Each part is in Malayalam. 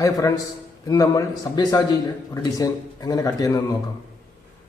ഹായ് ഫ്രണ്ട്സ് ഇന്ന് നമ്മൾ സബ്യസാജിയിലെ ഒരു ഡിസൈൻ എങ്ങനെ കട്ട് ചെയ്യുന്നതെന്ന് നോക്കാം.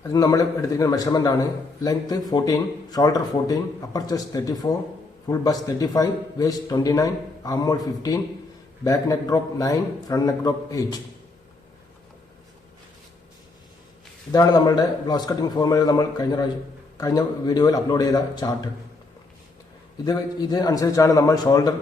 അതിന് നമ്മൾ എടുത്തിരിക്കുന്ന മെഷർമെന്റ് ആണ് length fourteen shoulder fourteen upper chest thirty four full bust thirty five waist twenty nine armhole fifteen back neck drop nine front neck drop eight ഇതാണ് നമ്മളുടെ ബ്ലൗസ് കട്ടിംഗ് ഫോർമുല നമ്മൾ കഴിഞ്ഞ കഴിഞ്ഞ വീഡിയോയിൽ അപ്ലോഡ് ചെയ്ത ചാർട്ട് ഇത് ഇത് അനുസരിച്ചാണ് നമ്മൾ ഷോൾഡർ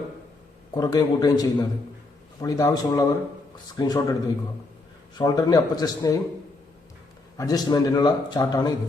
കുറയ്ക്കുകയും കൂട്ടുകയും ചെയ്യുന്നത്. അപ്പോൾ ഇത് ആവശ്യമുള്ളവർ സ്ക്രീൻഷോട്ട് എടുത്ത് വയ്ക്കുക ഷോൾഡറിന്റെ അപ്പർ ചെസ്റ്റിനെയും അഡ്ജസ്റ്റ്മെന്റിനുള്ള ചാർട്ടാണ് ഇത്.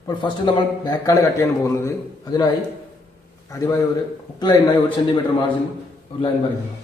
അപ്പോൾ ഫസ്റ്റ് നമ്മൾ ബാക്കാണ് കട്ട് ചെയ്യാൻ പോകുന്നത്. അതിനായി ആദ്യമായി ഒരു ഹുക്ക് ലൈനായി ഒരു സെന്റിമീറ്റർ മാർജിൻ ഒരു ലൈൻ വരയ്ക്കണം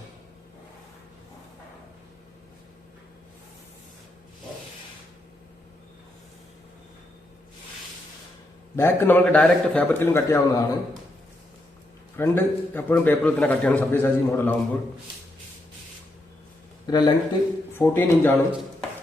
ബാക്ക് നമുക്ക് ഡയറക്റ്റ് ഫാബ്രിക്കിലും കട്ട് ചെയ്യാവുന്നതാണ്. ഫ്രണ്ട് എപ്പോഴും പേപ്പറിൽ തന്നെ കട്ട് ചെയ്യണം. സബ്യസാജി മോഡൽ ആകുമ്പോൾ ഇതിന്റെ ലെങ്ത് ഫോർട്ടീൻ ആണ്.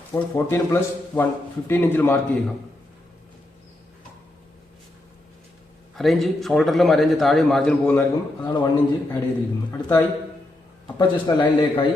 അപ്പോൾ ഫോർട്ടീൻ പ്ലസ് വൺ ഫിഫ്റ്റീൻ ഇഞ്ചിൽ മാർക്ക് ചെയ്യുക. അറേഞ്ച് ഷോൾഡറിലും അറേഞ്ച് താഴെ മാർജിൻ പോകുന്നതായിരിക്കും. അതാണ് വൺ ഇഞ്ച് ആഡ് ചെയ്തിരിക്കുന്നത്. അടുത്തായി അപ്പർ ചെസ്റ്റ് ലൈനിലേക്കായി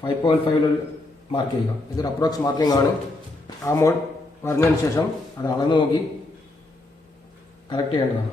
ഫൈവ് പോയിന്റ് ഫൈവിൽ മാർക്ക് ചെയ്യുക. ഇതൊരു അപ്രോക്സ് മാർക്കിംഗ് ആണ്. ആ മോൾ വരുന്നതിന് ശേഷം അത് അളന്നു നോക്കി കറക്റ്റ് ചെയ്യേണ്ടതാണ്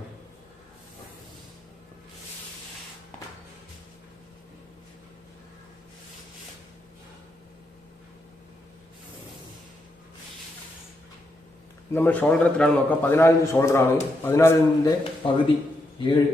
നമ്മൾ ഷോൾഡർ എത്രയാണ് നോക്കാം. പതിനാലിഞ്ച് ഷോൾഡർ ആണ്. പതിനാലിന്റെ പകുതി ഏഴ്.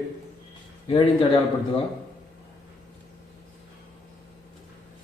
ഏഴ് ഇഞ്ച് അടയാളപ്പെടുത്തുക.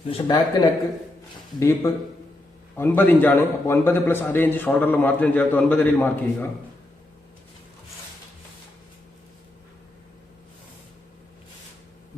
പക്ഷേ ബാക്ക് നെക്ക് ഡീപ്പ് ഒൻപത് ഇഞ്ചാണ്. അപ്പോൾ ഒൻപത് പ്ലസ് അര ഇഞ്ച് ഷോൾഡറിൽ മാർജിൻ ചേർത്ത് ഒൻപതരയിൽ മാർക്ക് ചെയ്യുക.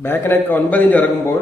ബാക്ക് നെക്ക് ഒൻപത് ഇഞ്ച് ഇറങ്ങുമ്പോൾ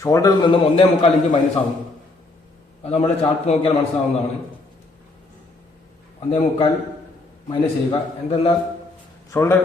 ഷോൾഡറിൽ നിന്നും ഒന്നേ മുക്കാൽ ഇഞ്ച് മൈനസ് ആകും അത് നമ്മൾ ചാർട്ട് നോക്കിയാൽ മനസ്സിലാവുന്നതാണ്. ഒന്നേ മുക്കാൽ മൈനസ് ചെയ്യുക. എന്തെന്നാൽ ഷോൾഡർ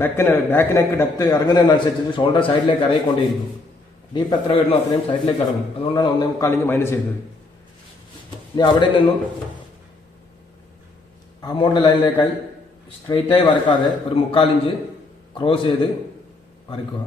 ബാക്കിന് ബാക്ക് നെക്ക് ഡെപ്ത് ഇറങ്ങുന്നതിനനുസരിച്ച് ഷോൾഡർ സൈഡിലേക്ക് ഇറങ്ങിക്കൊണ്ടേയിരിക്കും. ഡീപ്പ് എത്ര വരുന്നോ അത്രയും സൈഡിലേക്ക് ഇറങ്ങും. അതുകൊണ്ടാണ് ഒന്നേ മുക്കാൽ ഇഞ്ച് മൈനസ് ചെയ്തത്. ഇനി അവിടെ നിന്നും ആ മോഡൽ ലൈനിലേക്കായി സ്ട്രെയിറ്റായി വരക്കാതെ ഒരു മുക്കാൽ ഇഞ്ച് ക്രോസ് ചെയ്ത് വരയ്ക്കുക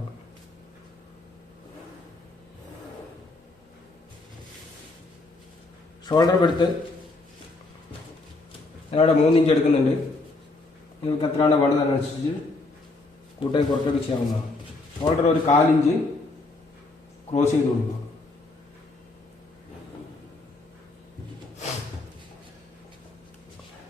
ഷോൾഡർ എടുത്ത് ഞാനവിടെ മൂന്ന് ഇഞ്ച് എടുക്കുന്നുണ്ട്. നിങ്ങൾക്ക് എത്രയാണ് വേണ്ടത് അതിനനുസരിച്ച് കൂട്ടായി കുറച്ചൊക്കെ ചെയ്യാവുന്നതാണ്. ഷോൾഡർ ഒരു കാലിഞ്ച് ക്രോസ് ചെയ്ത് കൊടുക്കുക.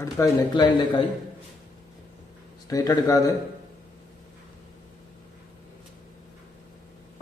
അടുത്തായി നെക്ക് ലൈനിലേക്കായി സ്ട്രേറ്റ് എടുക്കാതെ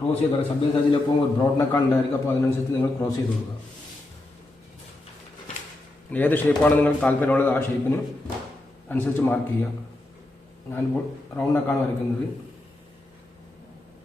ക്രോസ് ചെയ്ത് സബ്യ സൈസിലൊപ്പം ഒരു ബ്രോഡ് നെക്കാണ് ഉണ്ടായിരിക്കും അപ്പോൾ അതിനനുസരിച്ച് നിങ്ങൾ ക്രോസ് ചെയ്ത് കൊടുക്കുക. ഏത് ഷേപ്പാണ് നിങ്ങൾക്ക് താല്പര്യമുള്ളത് ആ ഷേപ്പിന് അനുസരിച്ച് മാർക്ക് ചെയ്യുക. ഞാനിപ്പോൾ റൗണ്ട് നെക്കാണ് വരയ്ക്കുന്നത്.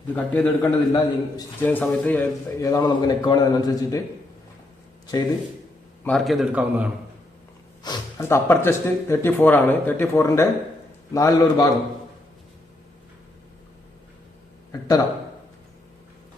ഇത് കട്ട് ചെയ്തെടുക്കേണ്ടതില്ല സ്റ്റിച്ച് ചെയ്യുന്ന സമയത്ത് ഏതാണോ നമുക്ക് നെക്ക് വേണം അതിനനുസരിച്ചിട്ട് ചെയ്ത് മാർക്ക് ചെയ്തെടുക്കാവുന്നതാണ് അടുത്ത അപ്പർ ചെസ്റ്റ് തേർട്ടി ഫോർ ആണ്. തേർട്ടി ഫോറിന്റെ നാലിലൊരു ഭാഗം. എട്ടര.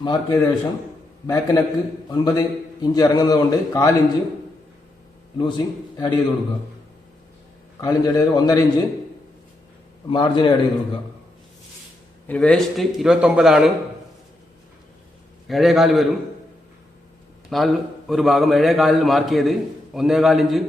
മാർക്ക് ചെയ്ത ശേഷം ബാക്ക് നെക്ക് ഒൻപത് ഇഞ്ച് ഇറങ്ങുന്നത് കൊണ്ട് കാലിഞ്ച് ലൂസിങ് ആഡ് ചെയ്ത് കൊടുക്കുക. കാലിഞ്ച് ആഡ് ചെയ്ത് ഒന്നര ഇഞ്ച് മാർജിൻ ആഡ് ചെയ്ത് കൊടുക്കുക. ഇനി വേസ്റ്റ് ഇരുപത്തൊമ്പതാണ് ഏഴേകാൽ വരും. നാല് ഒരു ഭാഗം ഏഴേകാലിൽ മാർക്ക് ചെയ്ത് ഒന്നേകാൽ ഇഞ്ച്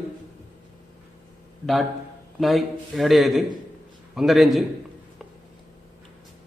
ഡാറ്റിനായി ആഡ് ചെയ്ത് ഒന്നര ഇഞ്ച്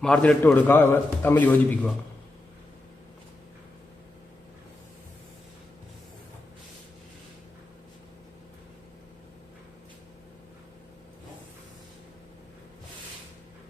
മാർജിൻ ഇട്ട് കൊടുക്കുക. തമ്മിൽ യോജിപ്പിക്കുക.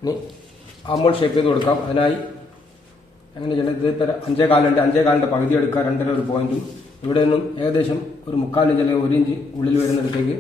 ഇനി ആമ്പോൾ ഷേക്ക് ചെയ്ത് കൊടുക്കാം. അതിനായി എങ്ങനെ ചെയ്യണം ഇത് ഇപ്പം അഞ്ചേ കാലുണ്ട് അഞ്ചേ കാലിന്റെ പകുതി എടുക്കുക. രണ്ടര ഒരു പോയിന്റും ഇവിടെ നിന്നും ഏകദേശം ഒരു മുക്കാൽ ഇഞ്ച് അല്ലെങ്കിൽ ഒരു ഇഞ്ച് ഉള്ളിൽ വരുന്നിടത്തേക്ക്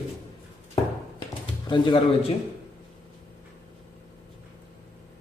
ഫ്രഞ്ച് കറി വെച്ച്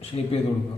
ഷേപ്പ് ചെയ്ത് കൊടുക്കുക.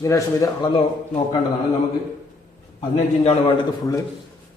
ഇതിനുശേഷം ഇത് അളന്ന് നോക്കേണ്ടതാണ്. നമുക്ക് പതിനഞ്ച് ഇഞ്ചാണ് വേണ്ടത് ഫുള്ള്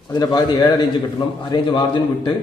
അതിന്റെ പകുതി ഏഴര ഇഞ്ച് കിട്ടണം. അര ഇഞ്ച് മാർജിൻ വിട്ട്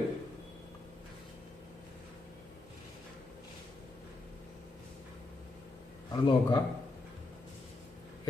അത് നോക്കാം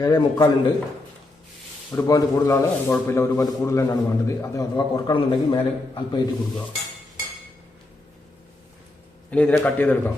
ഏഴ് മുക്കാലുണ്ട് ഒരു പോയിന്റ് കൂടുതലാണ്. അത് കുഴപ്പമില്ല. ഒരു പോയിന്റ് കൂടുതൽ തന്നെയാണ് വേണ്ടത്. അത് അഥവാ കുറക്കണമെന്നുണ്ടെങ്കിൽ മേലെ അല്പം ഏറ്റി കൊടുക്കുക. ഇനി ഇതിനെ കട്ട് ചെയ്തെടുക്കാം.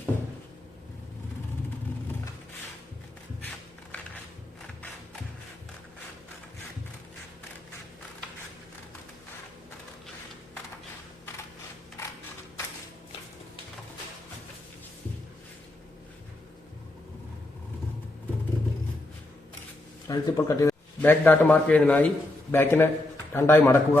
കഴുത്തിപ്പോൾ കട്ട് ചെയ്ത് ബാക്ക് ഡാറ്റ മാർക്ക് ചെയ്യുന്നതിനായി ബാക്കിനെ രണ്ടായി മടക്കുക.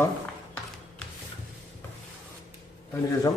അതിനുശേഷം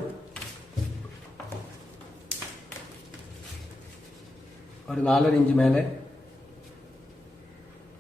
ഒരു നാലര ഇഞ്ച് മേലെ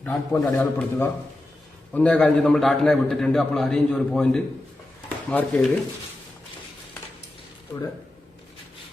ഡാറ്റ് പോയിന്റ് അടയാളപ്പെടുത്തുക. ഒന്നേ കാലിഞ്ച് നമ്മൾ ഡാട്ടിനെ വിട്ടിട്ടുണ്ട്. അപ്പോൾ അര ഇഞ്ച് ഒരു പോയിന്റ് മാർക്ക് ചെയ്ത് ഇവിടെ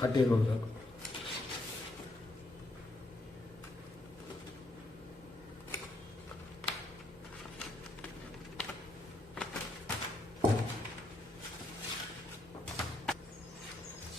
കട്ട് ചെയ്ത് കൊടുക്കുക.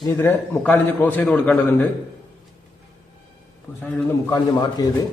ഇനി ഇതിനെ മുക്കാലിഞ്ച് ക്ലോസ് ചെയ്ത് കൊടുക്കേണ്ടതുണ്ട്. സൈഡിൽ നിന്ന് മുക്കാലിഞ്ച് മാർക്ക് ചെയ്ത്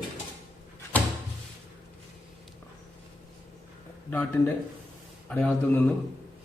ഡാട്ടിന്റെ അടയാളത്തിൽ നിന്ന്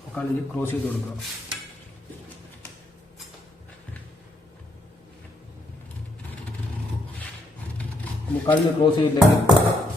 മുക്കാലിഞ്ച് ക്രോസ് ചെയ്ത് കൊടുക്കുക മുക്കാലിഞ്ച് ക്രോസ് ചെയ്തില്ലെങ്കിൽ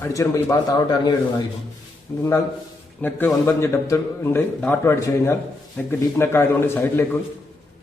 അടിച്ചിടുമ്പോൾ ഈ ഭാഗം താഴോട്ട് ഇറങ്ങി വരുന്നതായിരിക്കും. എന്തെന്നാൽ നെക്ക് ഒൻപതിഞ്ച് ഡെപ്ത് ഉണ്ട്. ഡാട്ടും അടിച്ചു കഴിഞ്ഞാൽ നെക്ക് ഡീപ്പ് നെക്ക് ആയതുകൊണ്ട് സൈഡിലേക്ക്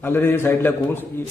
നല്ല രീതിയിൽ സൈഡിലേക്ക് ഈ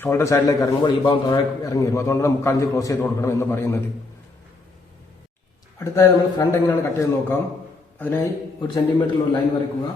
ഷോൾഡർ സൈഡിലേക്ക് ഇറങ്ങുമ്പോൾ ഈ ഭാഗം താഴെ ഇറങ്ങി വരും. അതുകൊണ്ടാണ് മുക്കാലഞ്ച് ക്രോസ് ചെയ്ത് കൊടുക്കണം എന്ന് പറയുന്നത്. അടുത്തായി നമ്മൾ ഫ്രണ്ട് എങ്ങനെയാണ് കട്ട് ചെയ്ത് നോക്കാം. അതിനായി ഒരു സെന്റിമീറ്ററിൽ ഒരു ലൈൻ വരയ്ക്കുക.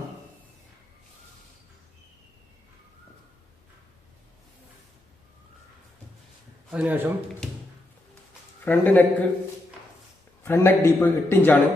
അതിനുശേഷം front neck front neck deep എട്ട് ഇഞ്ചാണ്.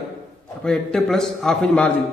അപ്പോൾ എട്ട് പ്ലസ് ഹാഫ് ഇഞ്ച് മാർജിൻ.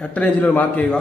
എട്ടര ഇഞ്ചിൽ മാർക്ക് ചെയ്യുക.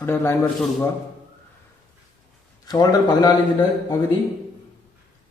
അവിടെ ഒരു ലൈൻ വരച്ച് കൊടുക്കുക. ഷോൾഡർ പതിനാല് ഇഞ്ചിന്റെ പകുതി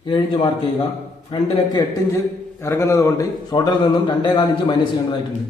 ഏഴ് ഇഞ്ച് മാർക്ക് ചെയ്യുക. ഫ്രണ്ടിനൊക്കെ നെക്ക് എട്ട് ഇഞ്ച് ഇറങ്ങുന്നത് കൊണ്ട് ഷോൾഡറിൽ നിന്നും രണ്ടേ കാൽ ഇഞ്ച് മൈനസ് ചെയ്യേണ്ടതായിട്ടുണ്ട്.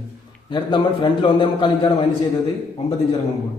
നേരത്തെ നമ്മൾ ഫ്രണ്ടിൽ ഒന്നേ മുക്കാൽ ഇഞ്ചാണ് മൈനസ് ചെയ്തത്. ഒമ്പത് ഇഞ്ച് ഇറങ്ങുമ്പോൾ.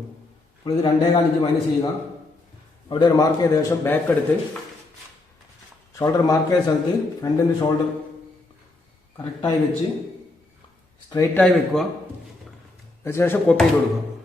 അപ്പോൾ ഇത് രണ്ടേ കാൽ ഇഞ്ച് മൈനസ് ചെയ്യുക. അവിടെ ഒരു മാർക്ക് ചെയ്ത ശേഷം ബാക്ക് എടുത്ത് ഷോൾഡർ മാർക്ക് ചെയ്ത സ്ഥലത്ത് ഫ്രണ്ടിന്റെ ഷോൾഡർ കറക്റ്റായി വെച്ച് സ്ട്രെയിറ്റായി വെക്കുക. അതിനുശേഷം ശേഷം കോപ്പി ചെയ്ത് കൊടുക്കുക.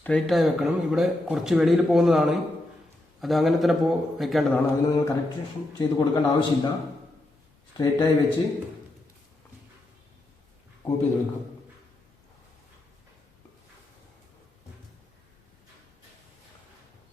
സ്ട്രെയിറ്റ് ആയി വെക്കണം. ഇവിടെ കുറച്ച് വെളിയിൽ പോകുന്നതാണ്. അത് അങ്ങനെ തന്നെ പോ വെക്കേണ്ടതാണ്. അതിന് നിങ്ങൾ കറക്ഷൻ ചെയ്ത് കൊടുക്കേണ്ട ആവശ്യമില്ല. സ്ട്രെയിറ്റ് ആയി വെച്ച് കോപ്പി ചെയ്ത് വെക്കാം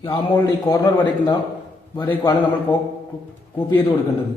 ഈ ആമോളിൽ ഈ കോർണർ വരയ്ക്കുന്ന വരയ്ക്കുവാണ് നമ്മൾ കോപ്പി ചെയ്ത് കൊടുക്കേണ്ടത്.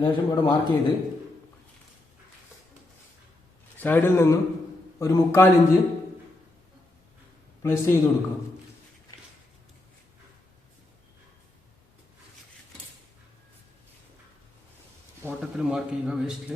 അതിനുശേഷം ഇവിടെ മാർക്ക് ചെയ്ത് സൈഡിൽ നിന്നും ഒരു മുക്കാൽ ഇഞ്ച് പ്ലസ് ചെയ്ത് കൊടുക്കുക. ഓട്ടത്തിൽ മാർക്ക് ചെയ്യുക വേസ്റ്റിൽ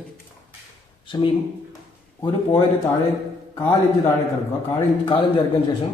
പക്ഷേ ഈ ഒരു പോയിന്റ് താഴെ കാലിഞ്ച് താഴേക്ക് ഇറക്കുക കാലിഞ്ച് കാലിഞ്ച് ഇറക്കിയതിന് ശേഷം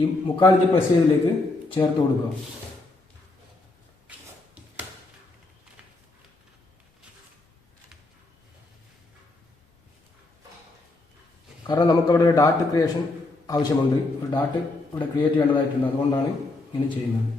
ഈ മുക്കാലിഞ്ച് പ്ലസ് ചെയ്തിലേക്ക് ചേർത്ത് കൊടുക്കുക. കാരണം നമുക്കവിടെ ഒരു ഡാറ്റ് ക്രിയേഷൻ ആവശ്യമുണ്ട്. ഒരു ഡാറ്റ് ഇവിടെ ക്രിയേറ്റ് ചെയ്യേണ്ടതായിട്ടുണ്ട്. അതുകൊണ്ടാണ് ഇങ്ങനെ ചെയ്യുന്നത്.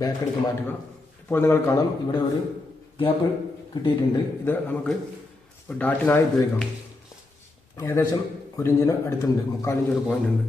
ബാക്ക് എടുത്ത് മാറ്റുക. ഇപ്പോൾ നിങ്ങൾ കാണാം ഇവിടെ ഒരു ഗ്യാപ്പ് കിട്ടിയിട്ടുണ്ട്. ഇത് നമുക്ക് ഡാറ്റിനായി ഉപയോഗിക്കാം. ഏകദേശം ഒരു ഇഞ്ചിന് അടുത്തുണ്ട്. മുക്കാലിഞ്ച് ഒരു പോയിന്റ് ഉണ്ട്.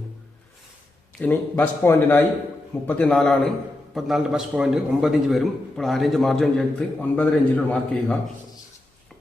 ഇനി ബസ് പോയിന്റിനായി മുപ്പത്തിനാലാണ്. മുപ്പത്തിനാലിന്റെ ബസ് പോയിന്റ് ഒമ്പത് ഇഞ്ച് വരും. ഇപ്പോൾ ആറ് ഇഞ്ച് മാർജിൻ ചേർത്ത് ഒൻപതര ഇഞ്ചിൽ മാർക്ക് ചെയ്യുക.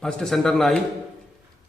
ഫസ്റ്റ് സെന്ററിനായി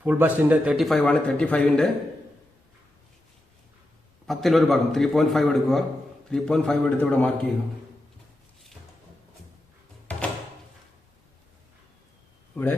ഫുൾ ബസ്റ്റിന്റെ തേർട്ടി ഫൈവ് ആണ്. തേർട്ടി ഫൈവിന്റെ പത്തിലൊരു ഭാഗം. ത്രീ പോയിന്റ് ഫൈവ് എടുക്കുക. ത്രീ പോയിന്റ് ഫൈവ് എടുത്ത് ഇവിടെ മാർക്ക് ചെയ്യുക. ഇവിടെ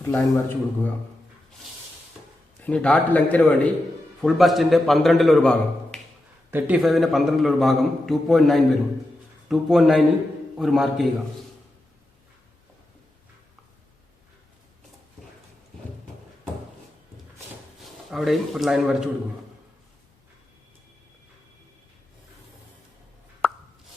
ഒരു ലൈൻ വരച്ചു കൊടുക്കുക. ഇനി ഡാട്ട് ലെങ്ത്തിന് വേണ്ടി ഫുൾ ബസ്റ്റിന്റെ പന്ത്രണ്ടിലൊരു ഭാഗം. തേർട്ടി ഫൈവിന്റെ പന്ത്രണ്ടിലൊരു ഭാഗം ടു പോയിന്റ് നയൻ വരും. ടു പോയിന്റ് നയനിൽ ഒരു മാർക്ക് ചെയ്യുക. അവിടെയും ഒരു ലൈൻ വരച്ചു കൊടുക്കുക.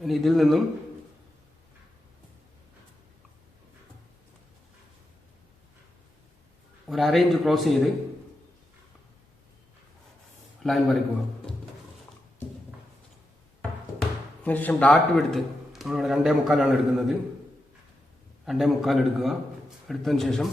ഇനി ഇതിൽ നിന്നും ഒരു അറേഞ്ച് ക്രോസ് ചെയ്ത് ലൈൻ വരയ്ക്കുക. അതിനുശേഷം ഡാട്ട് എടുത്ത് നമ്മളിവിടെ രണ്ടേ മുക്കാലാണ് എടുക്കുന്നത്. രണ്ടേ മുക്കാൽ എടുക്കുക. എടുത്തതിന് ശേഷം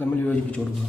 തമ്മിൽ യോജിപ്പിച്ചു കൊടുക്കുക.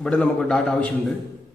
ഇവിടെ നമുക്ക് ഡാട്ട് ആവശ്യമുണ്ട്.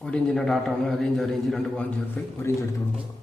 ഒരു ഇഞ്ചിന്റെ ഡാട്ടാണ് അര ഇഞ്ച് അര ഇഞ്ച് രണ്ട് ഭാഗം ചേർത്ത് ഒരു ഇഞ്ച് എടുത്ത് കൊടുക്കുക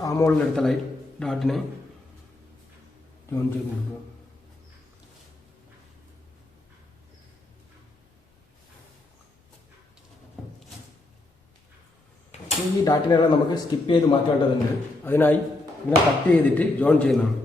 ആ മുകളിലെടുത്ത ലൈറ്റ് ഡാട്ടിനെ ജോയിൻ ചെയ്ത് കൊടുക്കുക ഈ ഡാറ്റിനെല്ലാം നമുക്ക് സ്കിപ്പ് ചെയ്ത് മാറ്റേണ്ടതുണ്ട് അതിനായി ഇങ്ങനെ കട്ട് ചെയ്തിട്ട് ജോയിൻ ചെയ്യുന്നതാണ്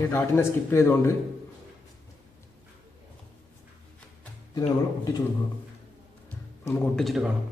ഈ ഡാറ്റിനെ സ്കിപ്പ് ചെയ്തുകൊണ്ട് ഇതിനെ നമ്മൾ ഒട്ടിച്ചു കൊടുക്കുക. നമുക്ക് ഒട്ടിച്ചിട്ട് കാണാം.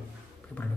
പേപ്പറിൽ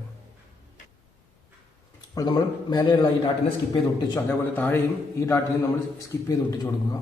അപ്പോൾ നമ്മൾ മേലെയുള്ള ഈ ഡാറ്റിനെ സ്കിപ്പ് ചെയ്ത് ഒട്ടിച്ചു. അതേപോലെ താഴെയും ഈ ഡാറ്റിനെ നമ്മൾ സ്കിപ്പ് ചെയ്ത് ഒട്ടിച്ചു കൊടുക്കുക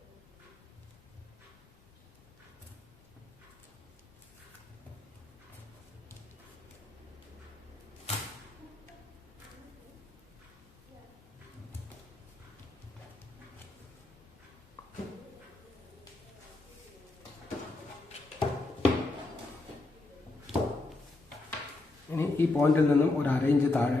ഇനി ഈ പോയിന്റിൽ നിന്നും ഒരു അര ഇഞ്ച് താഴെ.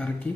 ഇറക്കി.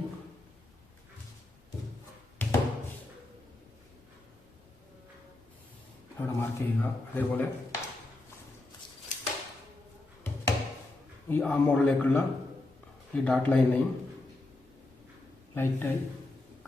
അവിടെ മാർക്ക് ചെയ്യുക. അതേപോലെ ഈ ആ മോഡലിലേക്കുള്ള ഈ ഡാട്ട് ലൈനെയും ലൈറ്റായി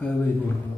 കേവ് ചെയ്ത് കൊടുക്കുക.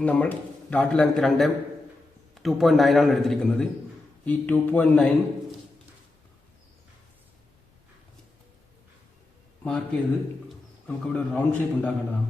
നമ്മൾ ഡാട്ട് ലെങ്ത് രണ്ട് ടു പോയിന്റ് നയനാണ് എടുത്തിരിക്കുന്നത്. ഈ ടു പോയിന്റ് നയൻ മാർക്ക് ചെയ്ത് നമുക്കിവിടെ റൗണ്ട് ഷേപ്പ് ഉണ്ടാക്കേണ്ടതാണ്.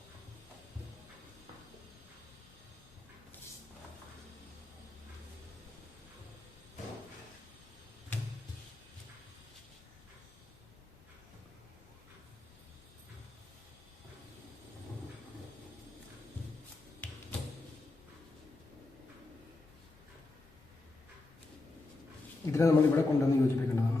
ഇതിനെ നമ്മൾ ഇവിടെ കൊണ്ടുവന്ന് യോജിപ്പിക്കേണ്ടതാണ്.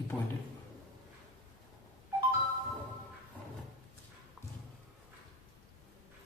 ഈ പോയിന്റ്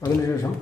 അതിനുശേഷം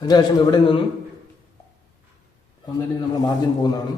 അതിനുശേഷം ഇവിടെ നിന്നും ഒന്നിട്ട് നമ്മൾ മാർജിൻ പോകുന്നതാണ്.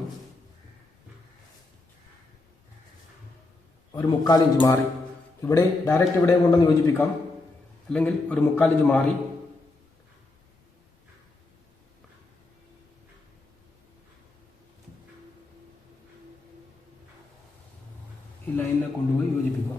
ഒരു മുക്കാൽ ഇഞ്ച് മാറി. ഇവിടെ ഡയറക്റ്റ് ഇവിടെ കൊണ്ടുവന്ന് യോജിപ്പിക്കാം. അല്ലെങ്കിൽ ഒരു മുക്കാൽ ഇഞ്ച് മാറി ഈ ലൈനിനെ കൊണ്ടുപോയി യോജിപ്പിക്കുക.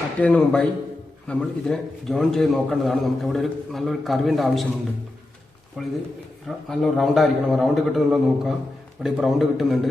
കട്ട് ചെയ്യുന്നതിന് മുമ്പായി നമ്മൾ ഇതിനെ ജോയിൻ ചെയ്ത് നോക്കേണ്ടതാണ്. നമുക്ക് ഇവിടെ ഒരു നല്ലൊരു കർവിന്റെ ആവശ്യമുണ്ട്. അപ്പോൾ ഇത് നല്ലൊരു റൗണ്ട് ആയിരിക്കണം. റൗണ്ട് കിട്ടുന്നുണ്ടോ നോക്കുക ഇവിടെ ഇപ്പോൾ റൗണ്ട് കിട്ടുന്നുണ്ട്.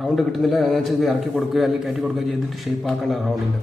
റൗണ്ട് കിട്ടുന്നില്ല. അതിനനുസരിച്ച് ഇത് ഇറക്കി കൊടുക്കുക അല്ലെങ്കിൽ കയറ്റി കൊടുക്കുക ചെയ്തിട്ട് ഷേപ്പ് ആക്കേണ്ട റൗണ്ടിന്റെ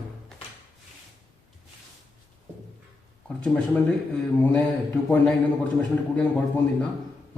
കുറച്ച് മെഷർമെന്റ് മൂന്ന് ടു പോയിന്റ് നയൻ എന്ന് കുറച്ച് മെഷർമെന്റ് കൂടിയാലും കുഴപ്പമൊന്നുമില്ല.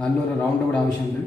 നല്ലൊരു റൗണ്ട് ഇവിടെ ആവശ്യമുണ്ട്.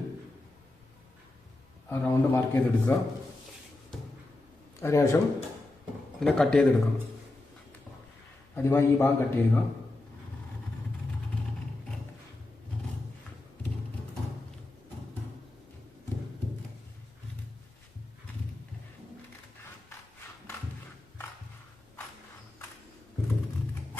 ആ റൗണ്ട് മാർക്ക് ചെയ്തെടുക്കുക. അതിനുശേഷം ഇതിനെ കട്ട് ചെയ്തെടുക്കണം ആദ്യമായി ഈ ഭാഗം കട്ട് ചെയ്യുക.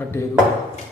കട്ട് ചെയ്തു.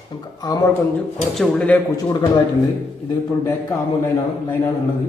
നമുക്ക് ആമോൾ കൊഞ്ച് കുറച്ച് ഉള്ളിലേക്ക് കുഴിച്ചു കൊടുക്കേണ്ടതായിട്ടുണ്ട്. ഇതിപ്പോൾ ബാക്ക് ആമോൾ ലൈനാണ് ലൈനാണ് ഉള്ളത്.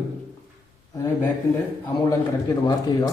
അതിനാൽ ബാക്കിന്റെ ആമോൾ ലൈൻ കറക്റ്റ് ചെയ്ത് മാർക്ക് ചെയ്യുക.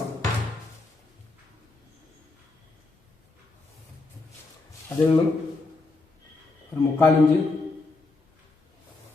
അതിൽ നിന്നും ഒരു മുക്കാലിഞ്ച്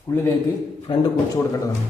ഉള്ളിലേക്ക് ഫ്രണ്ട് കുറിച്ച് കൊടുക്കേണ്ടതാണ്.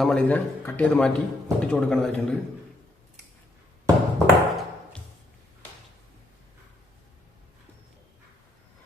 നമ്മളിതിനെ കട്ട് ചെയ്ത് മാറ്റി ഒട്ടിച്ചു കൊടുക്കേണ്ടതായിട്ടുണ്ട്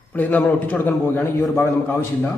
അപ്പോൾ ഇത് നമ്മൾ ഒട്ടിച്ചു കൊടുക്കാൻ പോവുകയാണ്. ഈ ഒരു ഭാഗം നമുക്ക് ആവശ്യമില്ല.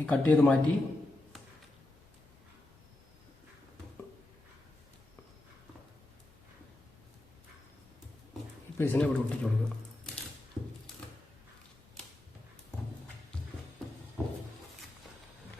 ഈ കട്ട് ചെയ്ത് മാറ്റി പീസിനെ ഇവിടെ ഒട്ടിച്ചു കൊടുക്കുക.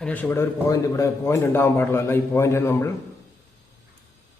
അതിനുശേഷം ഇവിടെ ഒരു പോയിന്റ് ഇവിടെ പോയിന്റ് ഉണ്ടാകാൻ പാടില്ല. ഈ പോയിന്റ് നമ്മൾ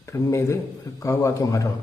ട്രിം ചെയ്ത് ഒരു കവാക്കി മാറ്റണം.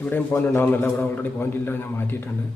ഇവിടെയും പോയിന്റ് ഉണ്ടാകുന്നില്ല ഇവിടെ ഓൾറെഡി പോയിന്റ് ഇല്ല. ഞാൻ മാറ്റിയിട്ടുണ്ട്.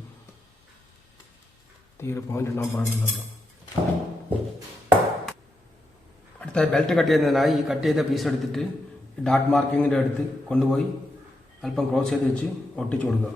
തീരെ പോയിന്റ് ഉണ്ടാകാൻ പാടില്ലല്ലോ. അടുത്ത ബെൽറ്റ് കട്ട് ചെയ്യുന്നതിനായി ഈ കട്ട് ചെയ്ത പീസ് എടുത്തിട്ട് ഡാട്ട് മാർക്കിങ്ങിന്റെ അടുത്ത് കൊണ്ടുപോയി അല്പം ക്രോസ് ചെയ്ത് വെച്ച് ഒട്ടിച്ചു കൊടുക്കുക.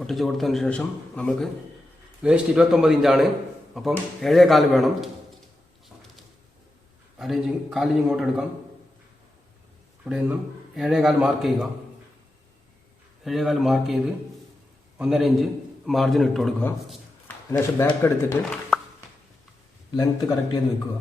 ഒട്ടിച്ച് കൊടുത്തതിന് ശേഷം നമുക്ക് വേസ്റ്റ് ഇരുപത്തൊമ്പത് ഇഞ്ചാണ് അപ്പം ഏഴേ കാൽ വേണം. അരയിഞ്ച് കാലിഞ്ച് ഇങ്ങോട്ട് എടുക്കാം. ഇവിടെ നിന്നും ഏഴേ കാൽ മാർക്ക് ചെയ്യുക. ഏഴേ കാൽ മാർക്ക് ചെയ്ത് ഒന്നര ഇഞ്ച് മാർജിൻ ഇട്ട് കൊടുക്കുക. അതിനുശേഷം ബാക്ക് എടുത്തിട്ട് ലെങ്ത്ത് കറക്റ്റ് ചെയ്ത് വെക്കുക.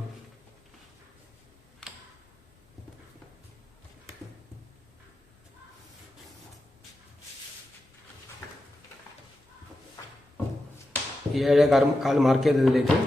ഈ ഏഴേ കാൽ കാൽ മാർക്ക് ചെയ്തതിലേക്ക്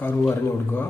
കറു പറഞ്ഞു കൊടുക്കുക.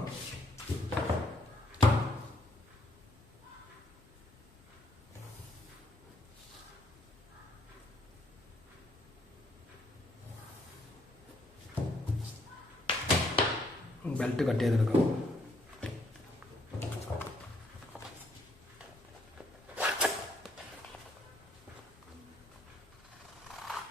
ബെൽറ്റ് കട്ട് ചെയ്തെടുക്കാം.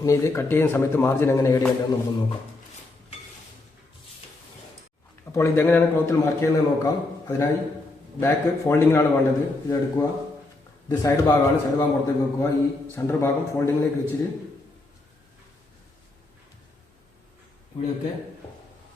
ഇനി ഇത് കട്ട് ചെയ്യുന്ന സമയത്ത് മാർജിൻ എങ്ങനെ ഏഡ് ചെയ്യേണ്ടതെന്ന് നമുക്ക് നോക്കാം. അപ്പോൾ ഇതെങ്ങനെയാണ് ക്ലോത്തിൽ മാർക്ക് ചെയ്യുന്നത് നോക്കാം. അതിനായി ബാക്ക് ഫോൾഡിങ്ങിലാണ് വേണ്ടത്. ഇത് എടുക്കുക. ഇത് സൈഡ് ഭാഗമാണ്. സൈഡ് ഭാഗം പുറത്തേക്ക് വെക്കുക. ഈ സെന്റർ ഭാഗം ഫോൾഡിങ്ങിലേക്ക് വെച്ചിട്ട് ഇവിടെയൊക്കെ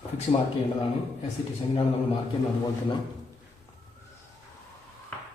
ഫിക്സ് മാർക്ക് ചെയ്യേണ്ടതാണ്. എസ് ടി എങ്ങനെയാണ് നമ്മൾ മാർക്ക് ചെയ്യുന്നത്? അതുപോലെ തന്നെ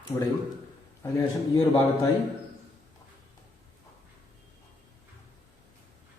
ഇവിടെയും. അതിനുശേഷം ഈ ഒരു ഭാഗത്തായി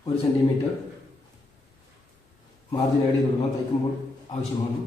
ഒരു സെന്റിമീറ്റർ മാർജിൻ ആഡ് ചെയ്ത് കൊടുക്കണം. തയ്ക്കുമ്പോൾ ആവശ്യമാണ്.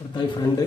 അടുത്തായി ഫ്രണ്ട്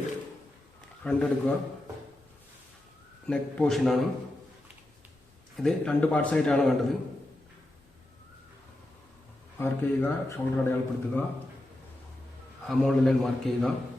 ഫ്രണ്ട് എടുക്കുക. നെക്ക് പോർഷനാണ് ഇത് രണ്ട് പാർട്സ് ആയിട്ടാണ് വേണ്ടത്. മാർക്ക് ചെയ്യുക ഷോൾഡർ അടയാളപ്പെടുത്തുക. ആ മോളിലെ മാർക്ക് ചെയ്യുക.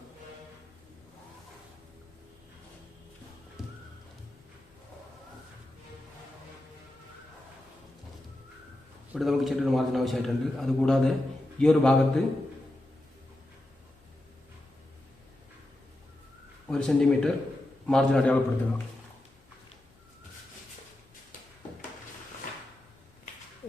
ഇവിടെ നമുക്ക് ചെറിയൊരു മാർജിൻ ആവശ്യമായിട്ടുണ്ട്. അതുകൂടാതെ ഈ ഒരു ഭാഗത്ത് ഒരു സെന്റിമീറ്റർ മാർജിൻ അടയാളപ്പെടുത്തുക.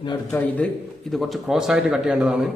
ഇനി ഇത് ഇത് കുറച്ച് ക്രോസ് ആയിട്ട് കട്ട് ചെയ്യേണ്ടതാണ്.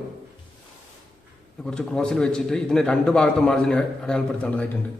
കുറച്ച് ക്രോസിൽ വെച്ചിട്ട് ഇതിന് രണ്ട് ഭാഗത്ത് മാർജിൻ അടയാളപ്പെടുത്തേണ്ടതായിട്ടുണ്ട്.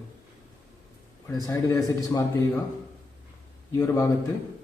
ഇവിടെ സൈഡ് ലേസറ്റിസ് മാർക്ക് ചെയ്യുക. ഈ ഒരു ഭാഗത്ത്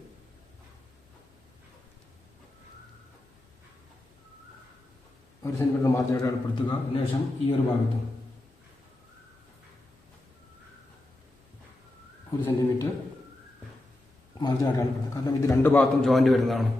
ഒരു സെന്റിമീറ്റർ മാർജിൻ അടയാളപ്പെടുത്തുക അതിനുശേഷം ഈ ഒരു ഭാഗത്തും ഒരു സെന്റിമീറ്റർ മാർജിൻ അടയാളപ്പെടുത്തുക കാരണം ഇത് രണ്ട് ഭാഗത്തും ജോയിന്റ് വരുന്നതാണ്.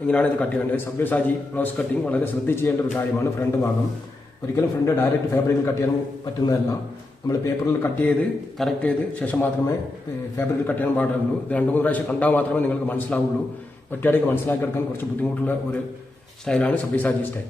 എങ്ങനെയാണ് ഇത് കട്ട് ചെയ്യേണ്ടത്. സബ്യസാജി ബ്ലൗസ് കട്ടിങ് വളരെ ശ്രദ്ധിച്ച് ചെയ്യേണ്ട ഒരു കാര്യമാണ് ഫ്രണ്ട് ഭാഗം. ഒരിക്കലും ഫ്രണ്ട് ഡയറക്റ്റ് ഫാബ്രിക്കിൽ കട്ട് ചെയ്യാൻ പറ്റുന്നതല്ല. നമ്മൾ പേപ്പറിൽ കട്ട് ചെയ്ത് കറക്റ്റ് ചെയ്ത് ശേഷം മാത്രമേ ഫാബ്രിക്കിൽ കട്ട് ചെയ്യാൻ പാടുള്ളൂ. ഇത് രണ്ട് മൂന്ന് പ്രാവശ്യം കണ്ടാൽ മാത്രമേ നിങ്ങൾക്ക് മനസ്സിലാവുള്ളൂ. ഒറ്റയടിക്ക് മനസ്സിലാക്കി എടുക്കാൻ കുറച്ച് ബുദ്ധിമുട്ടുള്ള ഒരു സ്റ്റൈലാണ് സബ്യസാജി സ്റ്റൈൽ